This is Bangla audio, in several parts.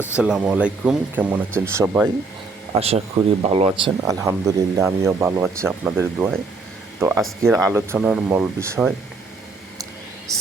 আসসালামু আলাইকুম, কেমন আছেন সবাই? আশা করি ভালো আছেন। আলহামদুলিল্লাহ, আমিও ভালো আছি আপনাদের দোয়ায়। তো আজকের আলোচনার মূল বিষয়,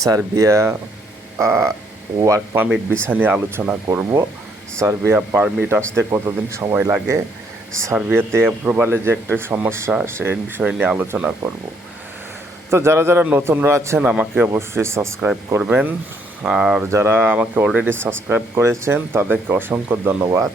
সার্বিয়া ওয়ার্ক পারমিট ভিসা নিয়ে আলোচনা করব। সার্বিয়া পারমিট আসতে কতদিন সময় লাগে? সার্বিয়াতে অ্যাপ্রুভালে যে একটা সমস্যা সেই বিষয় নিয়ে আলোচনা করব। তো যারা যারা নতুনরা আছেন, আমাকে অবশ্যই সাবস্ক্রাইব করবেন। আর যারা আমাকে অলরেডি সাবস্ক্রাইব করেছেন, তাদেরকে অসংখ্য ধন্যবাদ।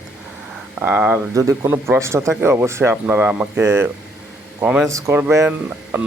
আর যদি কোনো প্রশ্ন থাকে, অবশ্যই আপনারা আমাকে কমেন্টস করবেন,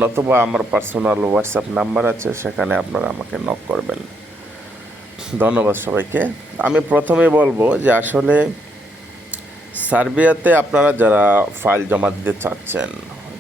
নতুবা আমার পার্সোনাল হোয়াটসঅ্যাপ নাম্বার আছে, সেখানে আপনারা আমাকে নক করবেন। ধন্যবাদ সবাইকে। আমি প্রথমে বলব যে আসলে সার্বিয়াতে আপনারা যারা ফাইল জমা দিতে চাচ্ছেন,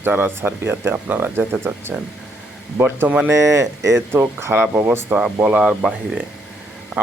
যারা সার্বিয়াতে আপনারা যেতে চাচ্ছেন বর্তমানে এত খারাপ অবস্থা বলার বাহিরে।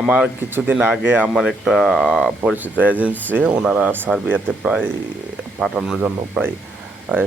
আমার কিছুদিন আগে আমার একটা পরিচিত এজেন্সি, ওনারা সার্বিয়াতে প্রায় পাঠানোর জন্য প্রায়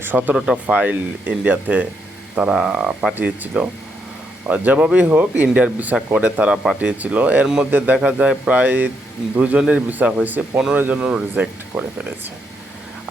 সতেরোটা ফাইল ইন্ডিয়াতে তারা পাঠিয়েছিল। যেভাবেই হোক, ইন্ডিয়ার ভিসা করে তারা পাঠিয়েছিল। এর মধ্যে দেখা যায় প্রায় দুজনের ভিসা হয়েছে, পনেরো জনের রিজেক্ট করে ফেলেছে।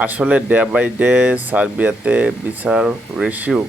আসলে ডে বাই ডে সার্বিয়াতে ভিসার রেশিও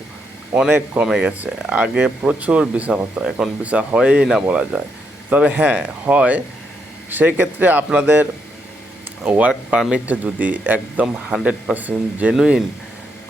অনেক কমে গেছে। আগে প্রচুর ভিসা হতো, এখন ভিসা হয়ই না বলা যায়। তবে হ্যাঁ হয়। সেই ক্ষেত্রে আপনাদের ওয়ার্ক পারমিটটা যদি একদম হান্ড্রেড পার্সেন্ট জেনুইন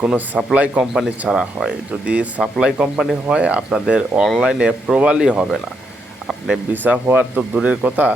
কোনো সাপ্লাই কোম্পানি ছাড়া হয়, যদি সাপ্লাই কোম্পানি হয়, আপনাদের অনলাইনে অ্যাপ্রুভালই হবে না। আপনি ভিসা হওয়ার তো দূরের কথা,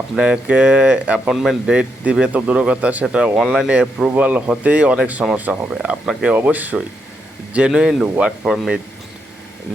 আপনাকে অ্যাপয়েন্টমেন্ট ডেট দিবে তো দূরের কথা, সেটা অনলাইনে অ্যাপ্রুভাল হতেই অনেক সমস্যা হবে। আপনাকে অবশ্যই জেনুইন ওয়ার্ক পারমিট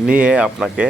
নিয়ে আপনাকে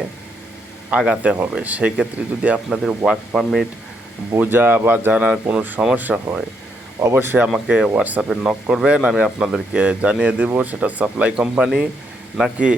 আগাতে হবে। সেই ক্ষেত্রে যদি আপনাদের ওয়ার্ক পারমিট বোঝা বা জানার কোনো সমস্যা হয়, অবশ্যই আমাকে হোয়াটসঅ্যাপে নক করবেন, আমি আপনাদেরকে জানিয়ে দেব সেটা সাপ্লাই কোম্পানি নাকি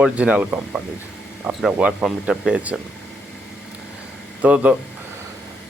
অরিজিনাল কোম্পানির আপনার ওয়ার্ক পারমিটটা পেয়েছেন। তো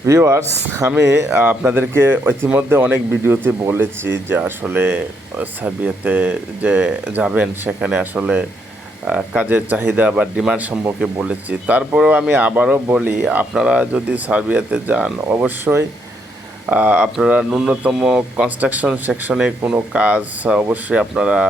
ভিউয়ার্স আমি আপনাদেরকে ইতিমধ্যে অনেক ভিডিওতে বলেছি যে আসলে সাবিয়াতে যে যাবেন, সেখানে আসলে কাজের চাহিদা বা ডিমান্ড সম্পর্কে বলেছি। তারপরেও আমি আবারও বলি, আপনারা যদি সার্বিয়াতে যান, অবশ্যই আপনারা ন্যূনতম কনস্ট্রাকশন সেকশনে কোনো কাজ অবশ্যই আপনারা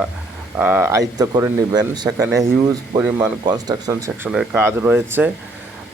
আয়ত্ত করে নেবেন। সেখানে হিউজ পরিমাণ কনস্ট্রাকশন সেকশনের কাজ রয়েছে।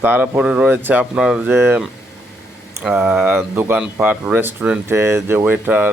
তারপরে রয়েছে আপনার যে দোকানপাট রেস্টুরেন্টে যে ওয়েটার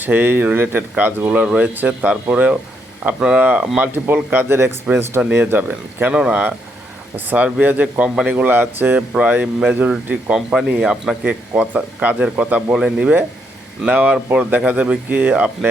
সেই রিলেটেড কাজগুলো রয়েছে। তারপরেও আপনারা মাল্টিপল কাজের এক্সপিরিয়েন্সটা নিয়ে যাবেন। কেননা, সার্বিয়া যে কোম্পানিগুলো আছে, প্রায় মেজরিটি কোম্পানি আপনাকে কথা, কাজের কথা বলে নিবে। নেওয়ার পর দেখা যাবে কি, আপনি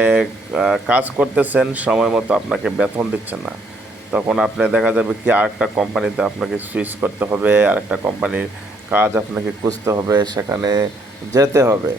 কাজ করতেছেন, সময় মতো আপনাকে বেতন দিচ্ছেন না। তখন আপনি দেখা যাবে কি, আরেকটা কোম্পানিতে আপনাকে সুইচ করতে হবে, আরেকটা কোম্পানির কাজ আপনাকে খুঁজতে হবে, সেখানে যেতে হবে।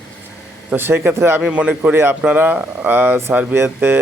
তো সেই ক্ষেত্রে আমি মনে করি আপনারা সার্বিয়াতে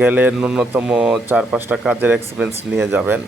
গেলে ন্যূনতম চার পাঁচটা কাজের এক্সপিরিয়েন্স নিয়ে যাবেন।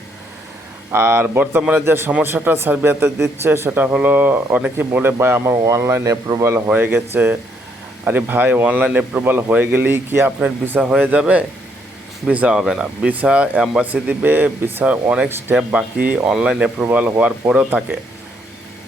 আর বর্তমানে যে সমস্যাটা সার্বিয়াতে দিচ্ছে, সেটা হলো অনেকেই বলে, ভাই, আমার অনলাইন অ্যাপ্রুভাল হয়ে গেছে। আরে ভাই অনলাইন অ্যাপ্রুভাল হয়ে গেলেই কি আপনার ভিসা হয়ে যাবে? ভিসা হবে না। ভিসা অ্যাম্বাসি দিবে ভিসার অনেক স্টেপ বাকি অনলাইন অ্যাপ্রুভাল হওয়ার পরেও থাকে।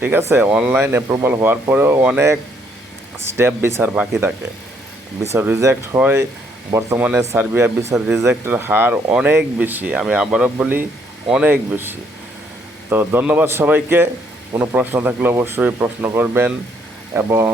ঠিক আছে? অনলাইন অ্যাপ্রুভাল হওয়ার পরেও অনেক স্টেপ ভিসার বাকি থাকে। ভিসা রিজেক্ট হয়, বর্তমানে সার্বিয়া ভিসার রিজেক্টের হার অনেক বেশি, আমি আবারও বলি, অনেক বেশি। তো ধন্যবাদ সবাইকে, কোনো প্রশ্ন থাকলে অবশ্যই প্রশ্ন করবেন এবং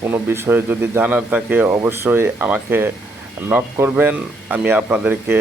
কোনো বিষয়ে যদি জানার থাকে অবশ্যই আমাকে নক করবেন। আমি আপনাদেরকে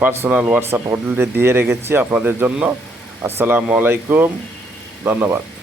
পার্সোনাল হোয়াটসঅ্যাপ হোটেলটি দিয়ে রেখেছি আপনাদের জন্য। আসসালামু আলাইকুম। ধন্যবাদ।